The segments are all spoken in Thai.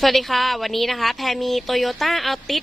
สวัสดีค่ะ วันนี้นะคะ แพรมี Toyota Altis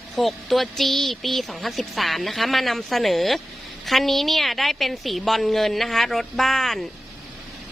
1.6 ตัว G ปี 2013 นะคะ มานำเสนอ คันนี้เนี่ย ได้เป็นสีบอลเงินนะคะ รถบ้าน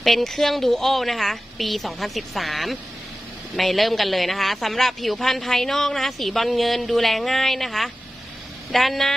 เป็นเครื่องดูโอนะคะ ปี 2013 ไม่เริ่มกันเลยนะคะสำหรับผิวพรรณภายนอกนะคะ สีบอลเงินดูแลง่ายนะคะ ด้านหน้า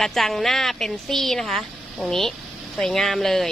กระจังหน้าเป็นซี่นะคะ ตรงนี้สวยงามเลย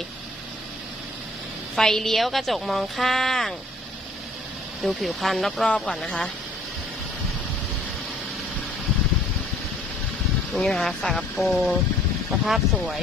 ไฟเลี้ยวกระจกมองข้าง ดูผิวพรรณรอบๆก่อนนะคะ นี่นะคะฝากระโปรงสภาพสวย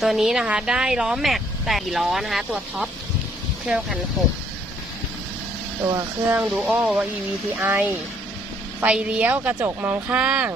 ตัวนี้นะคะได้ล้อแม็กแต่ล้อนะคะ ตัวท็อปเครื่องพันหกตัวเครื่องดูโอ EVTI ไฟเลี้ยวกระจกมองข้าง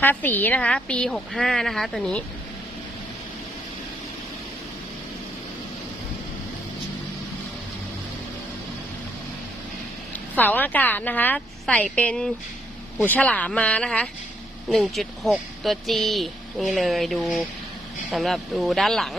ภาษีนะคะ ปีหกห้านะคะ ตัวนี้ เสาอากาศนะคะ ใส่เป็นหูฉลามมานะคะ1.6 ตัว G นี่เลยดูสำหรับดูด้านหลัง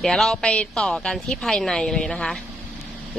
เดี๋ยวเราไปต่อกันที่ภายในเลยนะคะ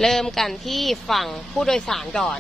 เริ่มกันที่ฝั่งผู้โดยสารก่อน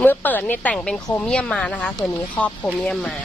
เมื่อเปิดเนี่ยแต่งเป็นโครเมียมมานะคะ ตัวนี้ครอบโครเมียมมา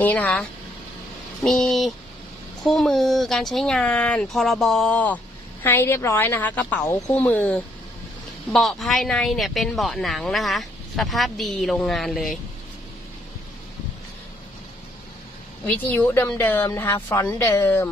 นี่นะคะ มีคู่มือการใช้งาน พรบ ให้เรียบร้อยนะคะ กระเป๋าคู่มือ เบาะภายในเนี่ยเป็นเบาะหนังนะคะ สภาพดีโรงงานเลย วิทยุเดิมๆนะคะฟรอนต์เดิม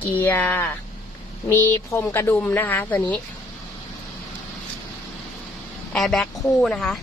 เกียร์ มีพรมกระดุมนะคะตัวนี้แอร์แบ็กคู่นะคะ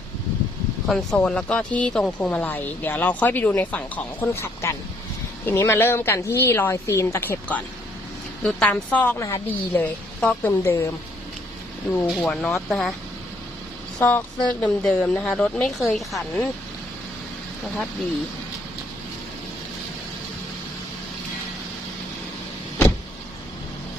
คอนโซลแล้วก็ที่ตรงพวงมาลัย เดี๋ยวเราค่อยไปดูในฝั่งของคนขับกัน ทีนี้มาเริ่มกันที่รอยซีนตะเข็บก่อน ดูตามซอกนะคะ ดีเลย ซอกเดิมๆ ดูหัวน็อตนะคะ ซอกเซิกเดิมๆนะคะ รถไม่เคยขันสภาพดี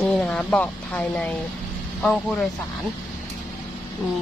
นี่นะคะเบาะภายในห้องผู้โดยสาร มี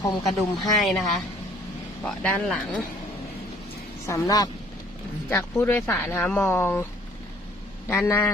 พรมกระดุมให้นะคะ เบาะด้านหลังสำหรับ จากผู้โดยสารนะคะมองด้านหน้า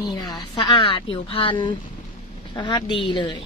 นี่นะคะสะอาดผิวพรรณสภาพดีเลย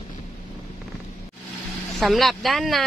สำหรับด้านใน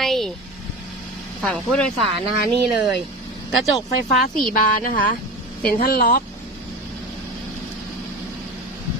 ฝั่งผู้โดยสารนะคะ นี่เลย กระจกไฟฟ้าสี่บานนะคะเซ็นทรัลล็อก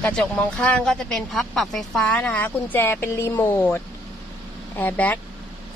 กระจกมองข้างก็จะเป็นพับปรับไฟฟ้านะคะ กุญแจเป็นรีโมทแอร์แบ็ก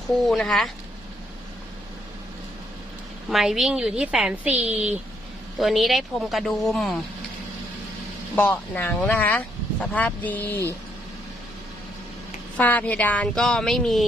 คู่นะคะ ไม่วิ่งอยู่ที่แสนสี่ ตัวนี้ได้พรมกระดุม เบาะหนังนะคะ สภาพดี ฝ้าเพดานก็ไม่มี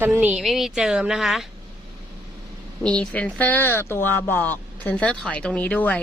ตำหนิไม่มีเจิมนะคะ มีเซ็นเซอร์ตัวบอกเซ็นเซอร์ถอยตรงนี้ด้วย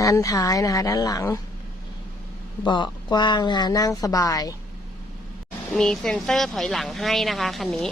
ด้านท้ายนะคะ ด้านหลัง เบาะกว้างนะคะนั่งสบาย มีเซ็นเซอร์ถอยหลังให้นะคะคันนี้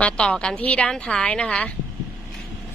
มาต่อกันที่ด้านท้ายนะคะ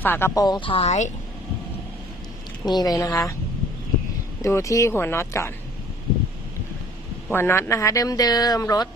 ฝากระโปรงท้าย นี่เลยนะคะ ดูที่หัวน็อตก่อน หัวน็อตนะคะ เดิมๆรถ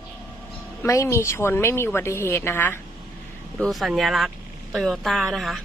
ไม่มีชนไม่มีอุบัติเหตุนะคะ ดูสัญลักษณ์โตโยต้านะคะ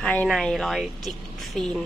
ภายในรอยจิกซีน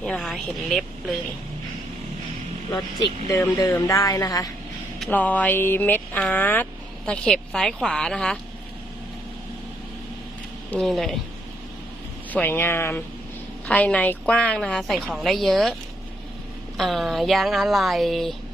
นี่นะคะ เห็นเล็บเลยรถจิกเดิมๆได้นะคะ รอยเม็ดอาร์ตตะเข็บซ้ายขวานะคะ นี่เลย สวยงาม ภายในกว้างนะคะ ใส่ของได้เยอะ อ่ายางอะไหล่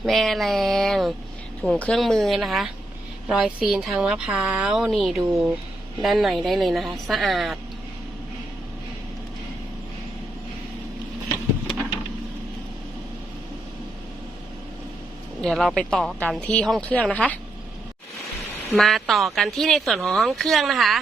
แม่แรง ถุงเครื่องมือนะคะ รอยซีนทางมะพร้าว นี่ดูด้านในได้เลยนะคะ สะอาด เดี๋ยวเราไปต่อกันที่ห้องเครื่องนะคะ มาต่อกันที่ในส่วนของห้องเครื่องนะคะ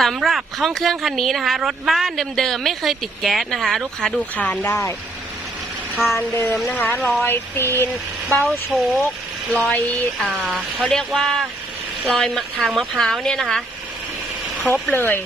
สำหรับห้องเครื่องคันนี้นะคะ รถบ้านเดิมๆไม่เคยติดแก๊สนะคะ ลูกค้าดูคานได้ คานเดิมนะคะ รอยซีน เบ้าโชกรอยอ่าเขาเรียกว่ารอยมะทางมะพร้าวเนี่ยนะคะ ครบเลย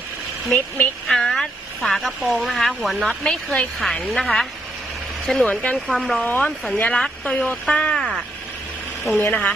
เม็ดเมกอาร์ตฝากระโปรงนะคะ หัวน็อตไม่เคยขันนะคะ ฉนวนกันความร้อน สัญลักษณ์โตโยต้า ตรงนี้นะคะ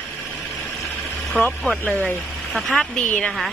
ครบหมดเลย สภาพดีนะคะ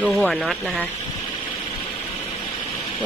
ดูหัวน็อตนะคะ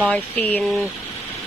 รอยฟีน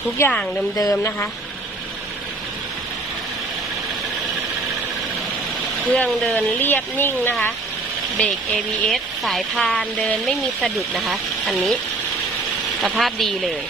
ทุกอย่างเดิมๆนะคะ เครื่องเดินเรียบนิ่งนะคะ เบรก ABS สายพานเดินไม่มีสะดุดนะคะ อันนี้ สภาพดีเลย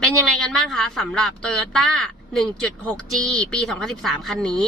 เป็นยังไงกันบ้างคะสำหรับ Toyota 1.6G ปี 2013 คันนี้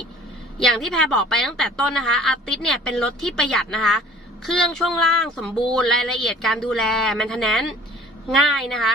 อย่างที่แพรบอกไปตั้งแต่ต้นนะคะ อาติสเนี่ยเป็นรถที่ประหยัดนะคะ เครื่องช่วงล่างสมบูรณ์รายละเอียดการดูแลแมนเทนแนนง่ายนะคะ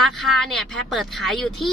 ราคาเนี่ยแพรเปิดขายอยู่ที่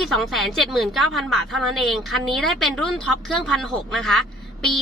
279,000 บาทเท่านั้นเอง คันนี้ได้เป็นรุ่นท็อปเครื่องพันหกนะคะ ปี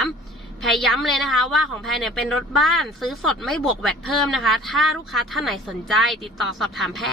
2013 แพรย้ำเลยนะคะ ว่าของแพรเนี่ยเป็นรถบ้านซื้อสดไม่บวกแวตเพิ่มนะคะ ถ้าลูกค้าท่านไหนสนใจ ติดต่อสอบถามแพร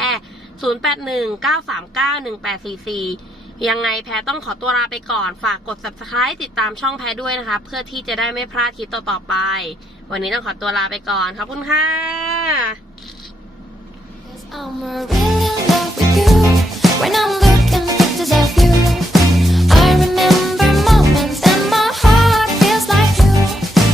0819391844 ยังไงแพรต้องขอตัวลาไปก่อน ฝากกด subscribe ติดตามช่องแพรด้วยนะคะ เพื่อที่จะได้ไม่พลาดคลิปต่อๆไป วันนี้ต้องขอตัวลาไปก่อน ขอบคุณค่ะ